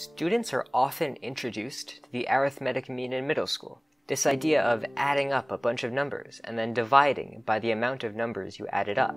Students are often introduced to the arithmetic mean in middle school. This idea of adding up a bunch of numbers and then dividing by the amount of numbers you added up.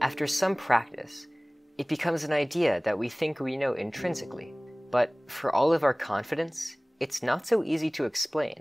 After some practice, it becomes an idea that we think we know intrinsically. But for all of our confidence, it's not so easy to explain.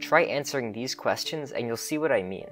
Try answering these questions and you'll see what I mean.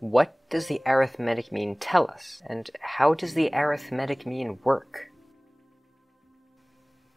What does the arithmetic mean tell us? And how does the arithmetic mean work?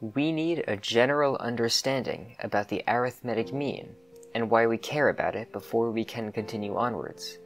We need a general understanding about the arithmetic mean and why we care about it before we can continue onwards.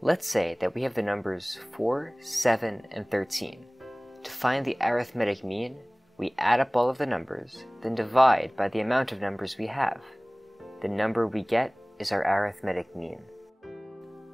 Let's say that we have the numbers 4, 7, and 13. To find the arithmetic mean, we add up all of the numbers, then divide by the amount of numbers we have. The number we get is our arithmetic mean.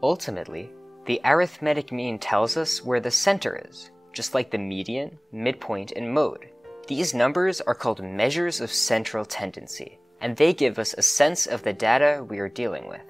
Ultimately, the arithmetic mean tells us where the center is, just like the median, midpoint, and mode. These numbers are called measures of central tendency, and they give us a sense of the data we are dealing with.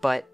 But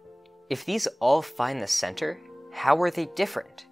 if these all find the center, how are they different?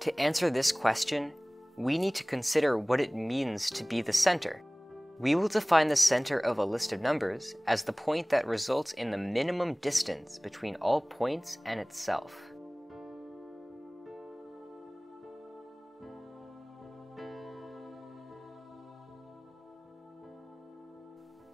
To answer this question, we need to consider what it means to be the center. We will define the center of a list of numbers as the point that results in the minimum distance between all points and itself.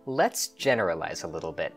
Let's generalize a little bit.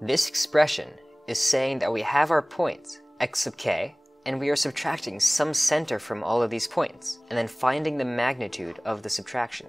This expression is saying that we have our points, x sub k, and we are subtracting some center from all of these points, and then finding the magnitude of the subtraction.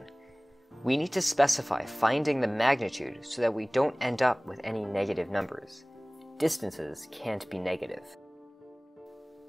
We need to specify finding the magnitude so that we don't end up with any negative numbers. Distances can't be negative.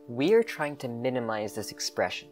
We are trying to minimize this expression,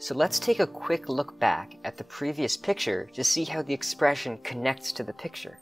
so let's take a quick look back at the previous picture to see how the expression connects to the picture.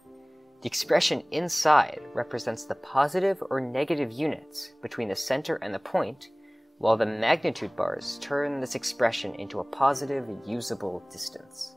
The expression inside represents the positive or negative units between the center and the point, while the magnitude bars turn this expression into a positive, usable distance.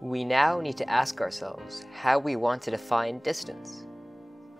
We now need to ask ourselves how we want to define distance.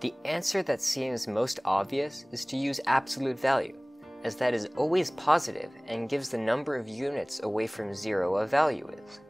The answer that seems most obvious is to use absolute value as that is always positive and gives the number of units away from zero a value is.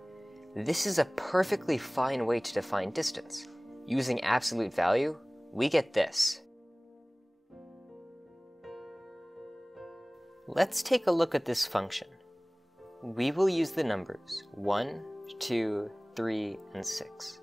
This is a perfectly fine way to define distance. Using absolute value, we get this. Let's take a look at this function. We will use the numbers 1, 2, 3, and 6.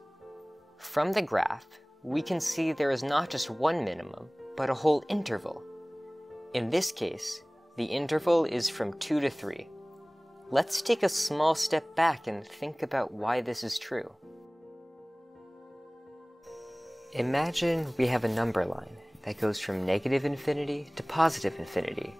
From the graph, we can see there is not just one minimum, but a whole interval. In this case, the interval is from 2 to 3. Let's take a small step back and think about why this is true. Imagine we have a number line that goes from negative infinity to positive infinity.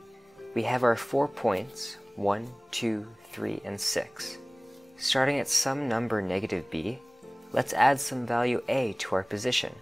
We have our four points, 1, 2, 3, and 6. Starting at some number negative b, let's add some value a to our position.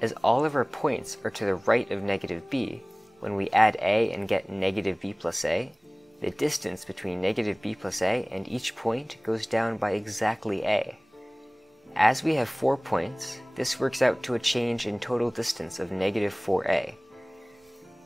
As all of our points are to the right of negative b, when we add a and get negative b plus a, the distance between negative b plus a and each point goes down by exactly a. As we have four points, this works out to a change in total distance of negative 4a.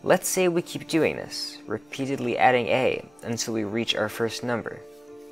Let's say we keep doing this, repeatedly adding a until we reach our first number.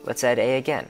Let's add a again.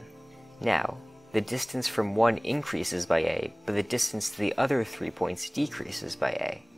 Now, the distance from 1 increases by a, but the distance to the other three points decreases by a.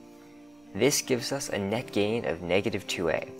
This gives us a net gain of negative 2a.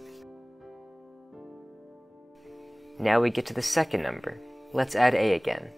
Now we get to the second number. Let's add a again.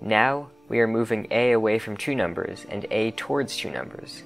Now we are moving a away from two numbers and a towards two numbers.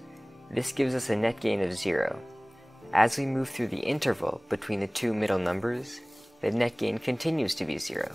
This gives us a net gain of 0. As we move through the interval between the two middle numbers, the net gain continues to be 0.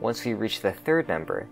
Once we reach the third number,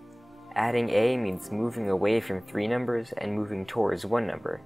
adding a means moving away from three numbers and moving towards one number,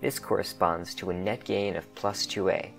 this corresponds to a net gain of plus 2a.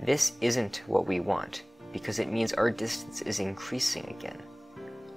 This isn't what we want, because it means our distance is increasing again.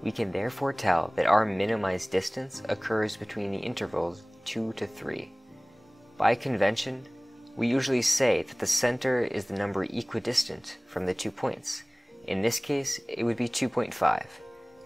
We can therefore tell that our minimized distance occurs between the intervals 2 to 3. By convention, we usually say that the center is the number equidistant from the two points. In this case, it would be 2.5.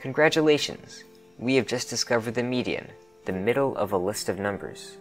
Congratulations! We have just discovered the median, the middle of a list of numbers.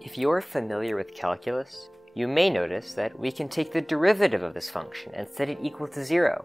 If you're familiar with calculus, you may notice that we can take the derivative of this function and set it equal to zero,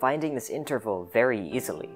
finding this interval very easily.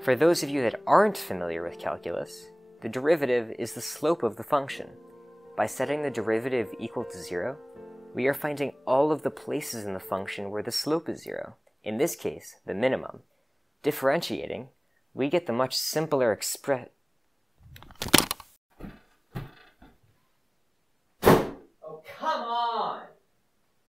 For those of you that aren't familiar with calculus, the derivative is the slope of the function. By setting the derivative equal to zero, we are finding all of the places in the function where the slope is zero, in this case, the minimum. Differentiating, we get the much simpler expre-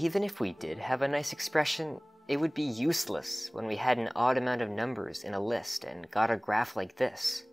Even if we did have a nice expression, it would be useless when we had an odd amount of numbers in a list and got a graph like this.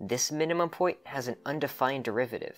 This minimum point has an undefined derivative,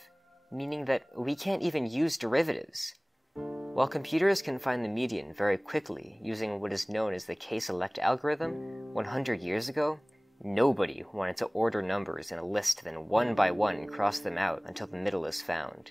meaning that we can't even use derivatives. While computers can find the median very quickly using what is known as the k-select algorithm, 100 years ago, nobody wanted to order numbers in a list then one by one cross them out until the middle is found.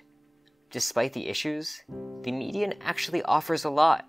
Despite the issues, the median actually offers a lot.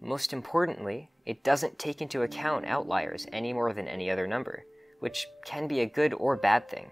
Most importantly, it doesn't take into account outliers any more than any other number, which can be a good or bad thing.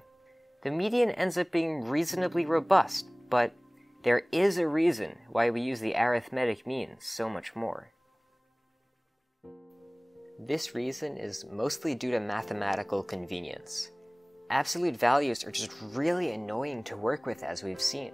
The median ends up being reasonably robust, but there is a reason why we use the arithmetic mean so much more. This reason is mostly due to mathematical convenience. Absolute values are just really annoying to work with as we've seen.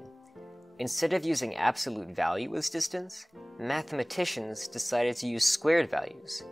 Instead of using absolute value as distance, mathematicians decided to use squared values.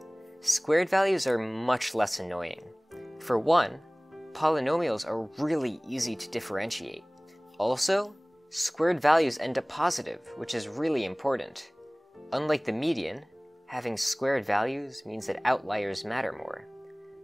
Squared values are much less annoying. For one, polynomials are really easy to differentiate. Also, squared values end up positive, which is really important. Unlike the median, having squared values means that outliers matter more.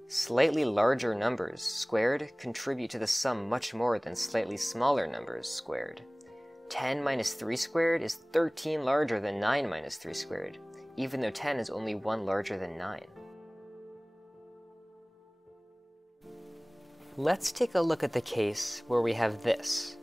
Slightly larger numbers squared contribute to the sum much more than slightly smaller numbers squared. 10 minus 3 squared is 13 larger than 9 minus 3 squared, even though 10 is only 1 larger than 9. Let's take a look at the case where we have this.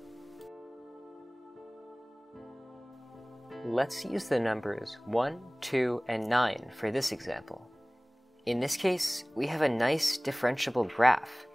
Let's use the numbers 1, 2, and 9 for this example. In this case, we have a nice differentiable graph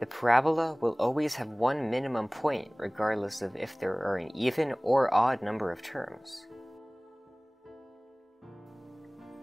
the parabola will always have one minimum point regardless of if there are an even or odd number of terms.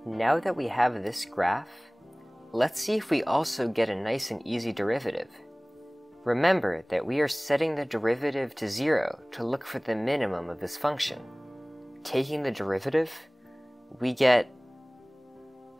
Now that we have this graph, let's see if we also get a nice and easy derivative. Remember that we are setting the derivative to zero to look for the minimum of this function. Taking the derivative, we get...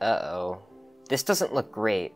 Uh-oh. This doesn't look great.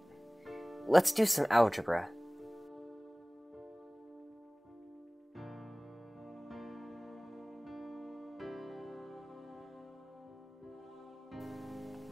Let's do some algebra.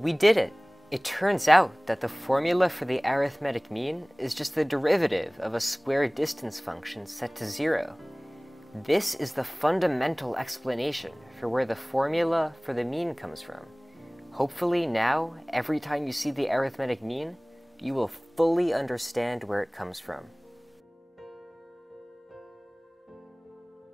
We did it! It turns out that the formula for the arithmetic mean is just the derivative of a square distance function set to zero. This is the fundamental explanation for where the formula for the mean comes from. Hopefully now, every time you see the arithmetic mean, you will fully understand where it comes from.